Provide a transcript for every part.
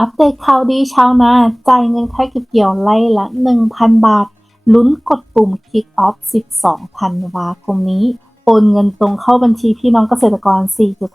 อัปเดตข่าวดีชาวนาจ่ายเงินค่าเก็บเกี่ยวไล่ละ 1,000 บาท ลุ้นกดปุ่ม Kick Off 12ธันวาคมนี้ โอนเงินตรงเข้าบัญชีพี่น้องเกษตรกร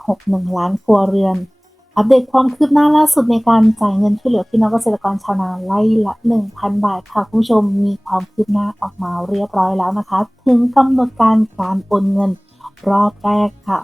4.61 ล้านครัวเรือน อัปเดตความคืบหน้าล่าสุดในการจ่ายเงินช่วยเหลือพี่น้องเกษตรกรชาวนาไล่ละ 1,000 บาทค่ะคุณผู้ชมมีความคืบหน้าออกมาเรียบร้อยแล้วนะคะ ถึงกำหนดการการโอนเงินรอบแรกค่ะ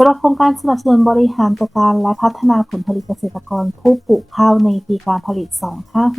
สำหรับโครงการสนับสนุนบริหารจัดการและพัฒนาผลผลิตเกษตรกรผู้ปลูกข้าวในปีการผลิต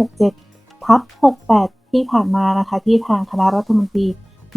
2567 ทับ 68 ที่ผ่านมานะคะ ที่ทางคณะรัฐมนตรี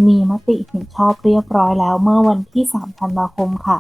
มีมติเห็นชอบเรียบร้อยแล้วเมื่อวันที่ 3 ธันวาคมค่ะ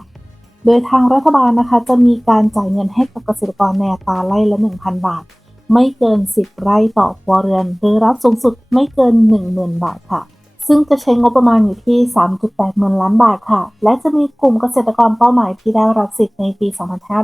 โดยทางรัฐบาลนะคะจะมีการจ่ายเงินให้กับเกษตรกรในอัตราไร่ละ 1,000 บาท ไม่เกิน 10 ไร่ต่อครัวเรือน หรือรับสูงสุดไม่เกิน 10,000 บาทค่ะ ซึ่งจะใช้งบประมาณอยู่ที่ 3.8หมื่นล้านบาทค่ะ และจะมีกลุ่มเกษตรกรเป้าหมายที่ได้รับสิทธิ์ในปี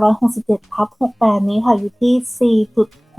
2567ทับ68 นี้ค่ะ อยู่ที่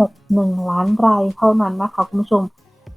4.61 ล้านรายเท่านั้นนะคะคุณผู้ชม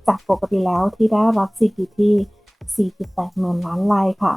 จากปกติแล้วที่ได้รับสิทธิ์อยู่ที่ 4.8หมื่นล้านรายค่ะ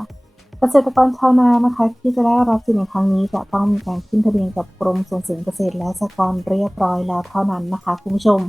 เกษตรกรชาวนานะคะ ที่จะได้รับสิทธิ์ในครั้งนี้จะต้องมีการขึ้นทะเบียนกับกรมส่งเสริมเกษตรและสหกรณ์เรียบร้อยแล้วเท่านั้นนะคะคุณผู้ชม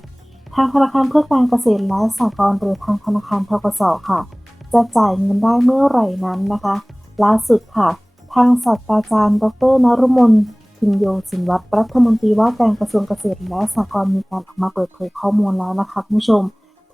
ทางธนาคารเพื่อการเกษตรและสหกรณ์หรือทางธนาคารทกสค่ะ จะจ่ายเงินได้เมื่อไหร่นั้นนะคะ ล่าสุดค่ะ ทางศาสตราจารย์ ดรนรุมนพินโยสินวัตรรัฐมนตรีว่าการกระทรวงเกษตรและสหกรณ์มีการออกมาเปิดเผยข้อมูลแล้วนะคะคุณผู้ชม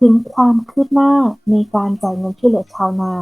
ถึงความคืบหน้าในการจ่ายเงินช่วยเหลือชาวนา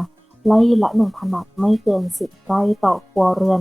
ไล่ละ1,000บาทไม่เกิน10ไร่ต่อครัวเรือน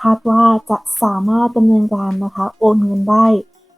คาดว่าจะสามารถดำเนินการนะคะโอนเงินได้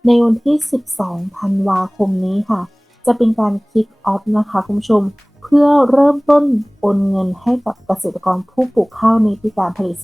ในวันที่ 12 ธันวาคมนี้ค่ะ จะเป็นการคิกออฟนะคะคุณผู้ชม เพื่อเริ่มต้นโอนเงินให้กับเกษตรกรผู้ปลูกข้าวในปีการผลิต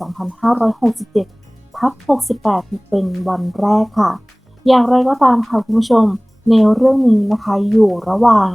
2567 ทับ 68 เป็นวันแรกค่ะ อย่างไรก็ตามค่ะคุณผู้ชม ในเรื่องนี้นะคะอยู่ระหว่าง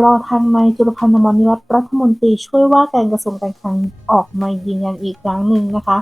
รอทางนายจุลพันธ์มรนิรัตรัฐมนตรีช่วยว่าการกระทรวงการคลังออกมายืนยันอีกครั้งหนึ่งนะคะ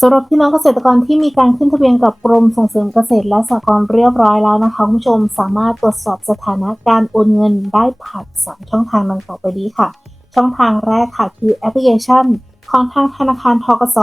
สำหรับพี่น้องเกษตรกรที่มีการขึ้นทะเบียนกับกรมส่งเสริมเกษตรและสหกรณ์เรียบร้อยแล้วนะคะคุณผู้ชมสามารถตรวจสอบสถานะการโอนเงินได้ผ่านสองช่องทางดังต่อไปนี้ค่ะ ช่องทางแรกค่ะคือแอปพลิเคชันของทางธนาคารทกส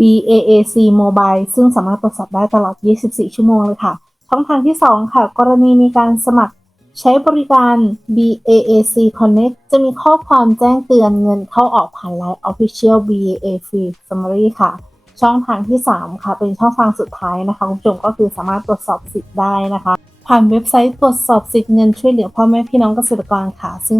BAAC Mobile ซึ่งสามารถตรวจสอบได้ตลอด 24 ชั่วโมงเลยค่ะ ช่องทางที่ 2 ค่ะ กรณีมีการสมัครใช้บริการ BAAC Connect จะมีข้อความแจ้งเตือนเงินเข้าออกผ่าน Line Official BAA Free Summary ค่ะ ช่องทางที่ 3 ค่ะ เป็นช่องทางสุดท้ายนะคะคุณผู้ชมก็คือสามารถตรวจสอบสิทธิ์ได้นะคะ ผ่านเว็บไซต์ตรวจสอบสิทธิ์เงินช่วยเหลือพ่อแม่พี่น้องเกษตรกรค่ะ ซึ่ง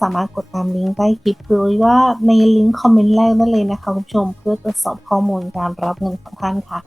สามารถกดตามลิงก์ใต้คลิปหรือว่าในลิงก์คอมเมนต์แรกได้เลยนะคะคุณผู้ชมเพื่อตรวจสอบข้อมูลการรับเงินของท่านค่ะ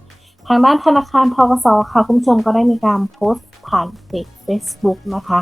ทางด้านธนาคารทกสค่ะคุณผู้ชมก็ได้มีการโพสต์ผ่านเพจ Facebook นะคะ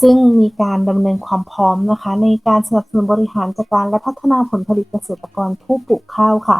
ซึ่งมีการดำเนินความพร้อมนะคะ ในการสนับสนุนบริหารจัดการและพัฒนาผลผลิตเกษตรกรผู้ปลูกข้าวค่ะ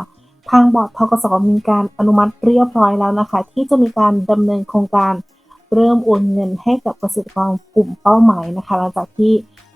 ทางบอร์ดทกสมีการอนุมัติเรียบร้อยแล้วนะคะ ที่จะมีการดำเนินโครงการเริ่มโอนเงินให้กับเกษตรกรกลุ่มเป้าหมายนะคะหลังจากที่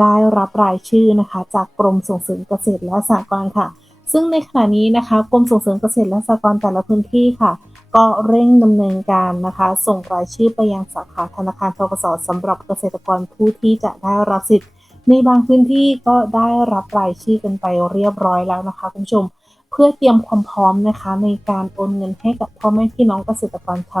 ได้รับรายชื่อนะคะ จากกรมส่งเสริมเกษตรและสหกรณ์ค่ะ ซึ่งในขณะนี้นะคะกรมส่งเสริมเกษตรและสหกรณ์แต่ละพื้นที่ค่ะ ก็เร่งดำเนินการนะคะ ส่งรายชื่อไปยังสาขาธนาคารทกสสำหรับเกษตรกรผู้ที่จะได้รับสิทธิ์ ในบางพื้นที่ก็ได้รับรายชื่อกันไปเรียบร้อยแล้วนะคะคุณผู้ชม เพื่อเตรียมความพร้อมนะคะ ในการโอนเงินให้กับพ่อแม่พี่น้องเกษตรกรชา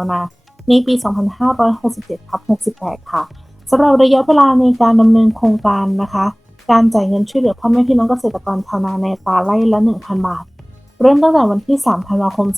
วนา ในปี 2567ทับ68 ค่ะสำหรับระยะเวลาในการดำเนินโครงการนะคะ การจ่ายเงินช่วยเหลือพ่อแม่พี่น้องเกษตรกรชาวนาในตาไล่ละ 1,000 บาท เริ่มตั้งแต่วันที่ 3 ธันวาคม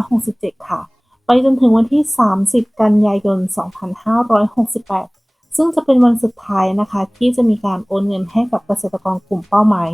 2567 ค่ะ ไปจนถึงวันที่ 30 กันยายน 2568 ซึ่งจะเป็นวันสุดท้ายนะคะ ที่จะมีการโอนเงินให้กับเกษตรกรกลุ่มเป้าหมาย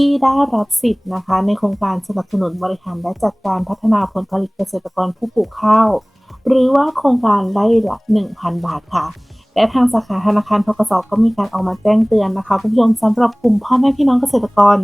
ที่ได้รับสิทธิ์นะคะ ในโครงการสนับสนุนบริหารและจัดการพัฒนาผลผลิตเกษตรกรผู้ปลูกข้าว หรือว่าโครงการไร่ละ 1,000 บาทค่ะ และทางสาขาธนาคารทกสก็มีการออกมาแจ้งเตือนนะคะผู้ชมสำหรับกลุ่มพ่อแม่พี่น้องเกษตรกร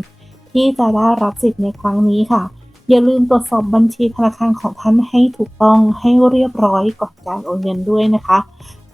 ที่จะได้รับสิทธิ์ในครั้งนี้ค่ะ อย่าลืมตรวจสอบบัญชีธนาคารของท่านให้ถูกต้องให้เรียบร้อยก่อนการโอนเงินด้วยนะคะ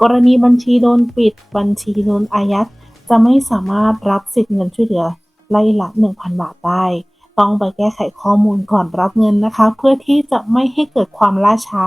กรณีบัญชีโดนปิด บัญชีโดนอายัดจะไม่สามารถรับสิทธิ์เงินช่วยเหลือ ไล่ละ 1,000 บาทได้ ต้องไปแก้ไขข้อมูลก่อนรับเงินนะคะ เพื่อที่จะไม่ให้เกิดความล่าช้า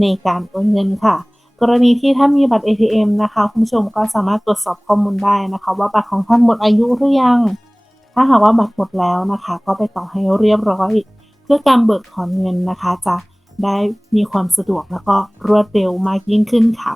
ในการโอนเงินค่ะ กรณีที่ถ้ามีบัตร ATM นะคะ คุณผู้ชมก็สามารถตรวจสอบข้อมูลได้นะคะ ว่าบัตรของท่านหมดอายุหรือยัง ถ้าหากว่าบัตรหมดแล้วนะคะ ก็ไปต่อให้เรียบร้อย เพื่อการเบิกถอนเงินนะคะ จะได้มีความสะดวกแล้วก็รวดเร็วมากยิ่งขึ้นค่ะ